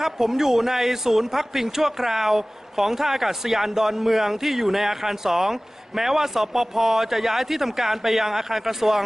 นะครับผมอยู่ในศูนย์พักพิงชั่วคราว ของท่าอากาศยานดอนเมืองที่อยู่ในอาคาร 2 แม้ว่าสปพจะย้ายที่ทำการไปยังอาคารกระทรวง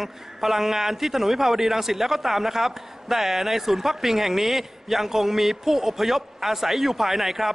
พลังงานที่ถนนวิภาวดีรังสิตแล้วก็ตามนะครับ แต่ในศูนย์พักพิงแห่งนี้ยังคงมีผู้อพยพอาศัยอยู่ภายในครับ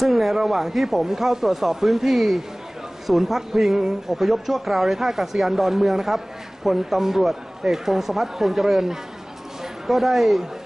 ซึ่งในระหว่างที่ผมเข้าตรวจสอบพื้นที่ศูนย์พักพิงอพยพชั่วคราวในท่าอากาศยานดอนเมืองนะครับพลตำรวจเอกพงศพัฒน์พงษ์เจริญ ก็ได้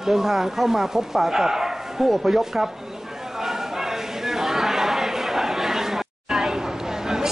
เดินทางเข้ามาพบปะกับผู้อพยพครับ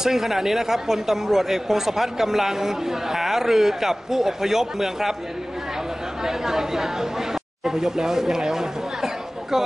ซึ่งขณะนี้นะครับพลตำรวจเอกพงศพัฒน์กำลังหารือกับผู้อพยพเมืองครับอพยพแล้วยังไงบ้างครับ ก็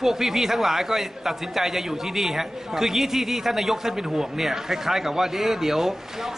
พวกพี่ๆทั้งหลายก็ตัดสินใจจะอยู่ที่นี่ฮะคือยี่ที่ที่ท่านนายกท่านเป็นห่วงเนี่ยคล้ายๆ กับว่าเดี๋ยวเดี๋ยว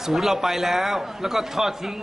ศูนย์เราไปแล้ว แล้วก็ทอดทิ้ง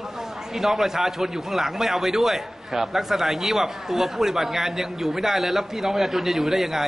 พี่น้องประชาชนอยู่ข้างหลังไม่เอาไปด้วย ครับ ลักษณะอย่างนี้ว่าตัวผู้ปฏิบัติงานยังอยู่ไม่ได้เลย แล้วพี่น้องประชาชนจะอยู่ได้ยังไง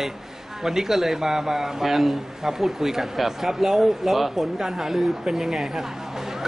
วันนี้ก็เลยมามามางั้น มาพูดคุยกัน ครับ ครับ แล้วแล้วก็ผลการหารือเป็นยังไงครับ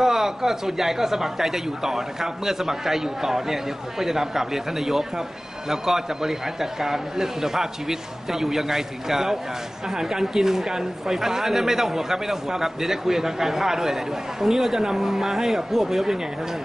ก็ก็ส่วนใหญ่ก็สมัครใจจะอยู่ต่อนะครับ เมื่อสมัครใจอยู่ต่อเนี่ยเดี๋ยวผมก็จะนำกลับเรียนท่านนายกครับ แล้วก็จะบริหารจัดการเรื่องคุณภาพชีวิตจะอยู่ยังไงถึงจะแล้วจะอาหารการกินการไฟอันฟ้านั้นอันนั้นไม่ต้องห่วงครับไม่ต้องห่วงครับเดี๋ยวจะคุยกับทางการท่าด้วยอะไรด้วยตรงนี้เราจะนำมาให้กับผู้อพยพยังไงครับท่าน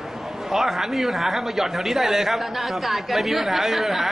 อ๋ออาหารไม่มีปัญหาครับมาหย่อนแถวนี้ได้เลยครับ ตอนนั้นอากาศกันไม่มีปัญหาไม่มีปัญหา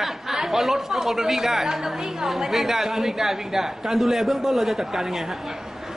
เพราะรถข้างบนมันวิ่งได้วิ่งได้วิ่งได้วิ่งได้ การดูแลเบื้องต้นเราจะจัดการยังไงฮะ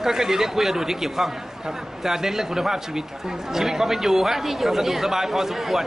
ก็ก็เดี๋ยวได้คุยกับดูที่เกี่ยวข้องครับจะเน้นเรื่องคุณภาพชีวิตครับชีวิตความเป็นอยู่ฮะที่อยู่ก็สะดวกสบายพอสมควร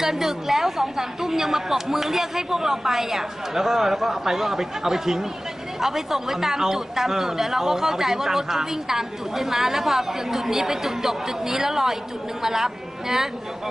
เกินดึกแล้วสองสามทุ่มยังมาปรบมือเรียกให้พวกเราไปอะ แล้วก็แล้วก็เอาไปว่าเอาไปเอาไปทิ้ง เอาไปส่งไว้ตามเอาจุดตามจุดเออแล้วเราก็เข้าใจว่ารถเอาไปทิ้งกลางทางเขาวิ่งตามจุดใช่ไหมแล้วพอถึงจุดนี้ไปจุดจบจุดนี้แล้วรออีกจุดหนึ่งมารับนะ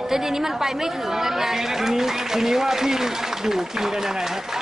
แต่ทีนี้มันไปไม่ถึงกันไงทีนี้ทีนี้ว่าพี่อยู่กินกันยังไงฮะที่เหร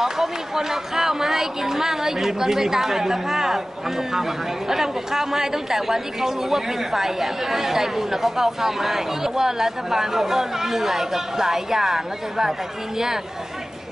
อก็มีคนเอาข้าวมาให้กินมั่งแล้วอยู่กันไปตามอัตภาพทำกับข้าวมาให้ก็ทำกับข้าวมาให้ตั้งแต่วันที่เขารู้ว่าปิดไฟอะคนใจบุญนะเขาก็เอาข้าวมาให้เพราะว่ารัฐบาลเขาก็เหนื่อยกับหลายอย่างก็จะว่าแต่ทีเนี้ย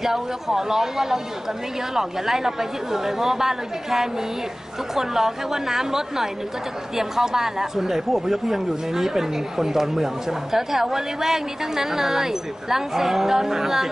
เราจะขอร้องว่าเราอยู่กันไม่เยอะหรอกอย่าไล่เราไปที่อื่นเลยเพราะว่าบ้านเราอยู่แค่นี้ ทุกคนรอแค่ว่าน้ำลดหน่อยหนึ่งก็จะเตรียมเข้าบ้านแล้วส่วนใหญ่ผู้อพยพที่ยังอยู่ในนี้เป็นคนดอนเมืองใช่ไหมแถวแถวๆวริแวกนี้ทั้งนั้นเลยลังสิตดอนเมืองมี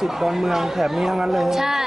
สิทธิ์ดอนเมืองแถบนี้ทั้งนั้นเลยใช่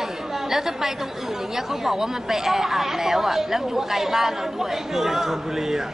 แล้วจะไปตรงอื่นอย่างเงี้ยเขาบอกว่ามันไปแออัดแล้วอะ แล้วอยู่ไกลบ้านเราด้วย อย่างชลบุรีอะ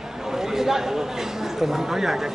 เป็นเขาอยากจะ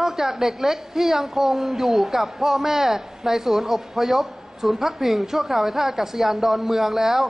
นอกจากเด็กเล็กที่ยังคงอยู่กับพ่อแม่ในศูนย์อพยพ ศูนย์พักพิง ชั่วคราวในท่าอากาศยานดอนเมืองแล้ว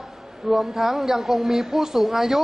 รวมทั้งยังคงมีผู้สูงอายุ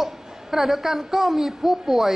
ขณะเดียวกันก็มีผู้ป่วย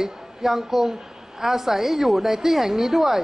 ยังคงอาศัยอยู่ในที่แห่งนี้ด้วย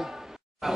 จา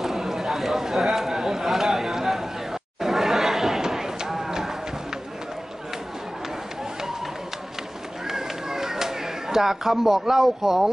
กคำบอกเล่าของ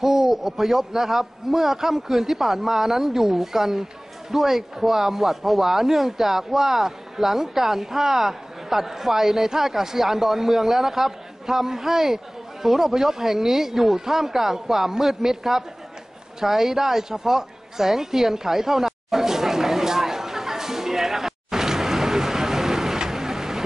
ผู้อพยพนะครับ เมื่อค่ำคืนที่ผ่านมานั้นอยู่กันด้วยความหวาดผวาเนื่องจากว่าหลังการท่าตัดไฟในท่าอากาศยานดอนเมืองแล้วนะครับทำให้ศูนย์อพยพแห่งนี้อยู่ท่ามกลางความมืดมิดครับ ใช้ได้เฉพาะ แสงเทียนไขเท่านั้น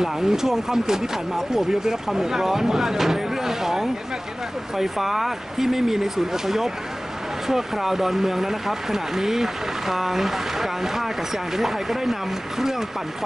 หลังช่วงค่ำคืนที่ผ่านมาผู้อพยพได้รับความเดือดร้อนในเรื่องของไฟฟ้าที่ไม่มีในศูนย์อพยพชั่วคราวดอนเมืองนั้นนะครับ ขณะนี้ทางการท่าอากาศยานประเทศไทยก็ได้นำเครื่องปั่นไฟ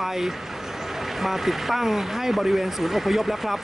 มาติดตั้งให้บริเวณศูนย์อพยพแล้วครับ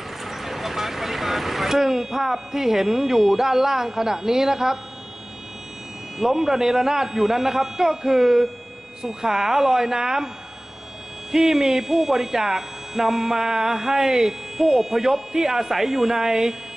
ซึ่งภาพที่เห็นอยู่ด้านล่างขณะนี้นะครับ ล้มระเนระนาดอยู่นั้นนะครับ ก็คือสุขาลอยน้ำที่มีผู้บริจาคนำมาให้ผู้อพยพที่อาศัยอยู่ใน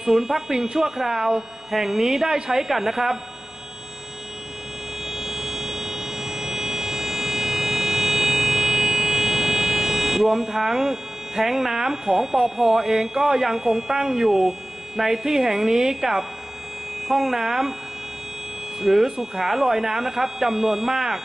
ศูนย์พักพิงชั่วคราว แห่งนี้ได้ใช้กันนะครับ รวมทั้งแท้งน้ำของปอพอเองก็ยังคงตั้งอยู่ในที่แห่งนี้กับห้องน้ำ หรือสุขาลอยน้ำนะครับจำนวนมาก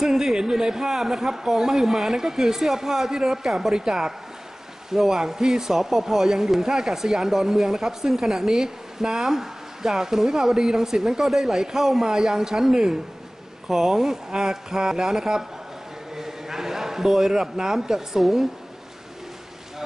ซึ่งที่เห็นอยู่ในภาพนะครับกองมหึมานั่นก็คือเสื้อผ้าที่ได้รับการบริจาค ระหว่างที่สปพยังอยู่ท่าอากาศยานดอนเมืองนะครับ ซึ่งขณะนี้น้ำจากถนนวิภาวดีรังสิตนั้นก็ได้ไหลเข้ามายังชั้นหนึ่งของอาคารแล้วนะครับ โดยระดับน้ำจะสูง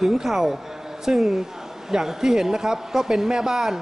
ถึงเข่า ซึ่ง อย่างที่เห็นนะครับก็เป็นแม่บ้าน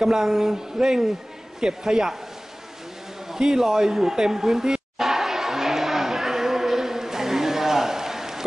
กำลังเร่งเก็บขยะ ที่ลอยอยู่เต็มพื้นที่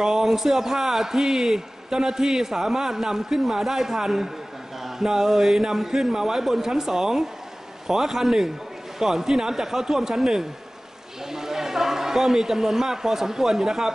กองเสื้อผ้าที่เจ้าหน้าที่สามารถนำขึ้นมาได้ทันเนยนำขึ้นมาไว้บนชั้นสองของอาคารหนึ่งก่อนที่น้ำจะเข้าท่วมชั้นหนึ่งก็มีจำนวนมากพอสมควรอยู่นะครับ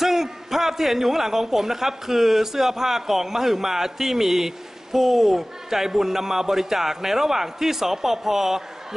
ซึ่ง ภาพที่เห็นอยู่ข้างหลังของผมนะครับ คือเสื้อผ้ากองมหึมาที่มีผู้ใจบุญนำมาบริจาคในระหว่างที่สปพ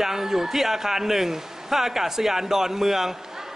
ยังอยู่ที่อาคารหนึ่งท่าอากาศยานดอนเมือง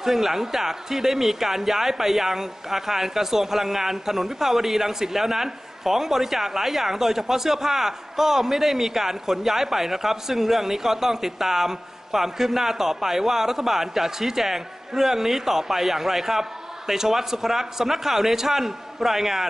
ซึ่งหลังจากที่ได้มีการย้ายไปยังอาคารกระทรวงพลังงาน ถนนวิภาวดีรังสิตแล้วนั้น ของบริจาคหลายอย่างโดยเฉพาะเสื้อผ้าก็ไม่ได้มีการขนย้ายไปนะครับ ซึ่งเรื่องนี้ก็ต้องติดตามความคืบหน้าต่อไปว่ารัฐบาลจะชี้แจงเรื่องนี้ต่อไปอย่างไรครับ เตชวัตรสุขรักษ์สำนักข่าวเนชั่นรายงาน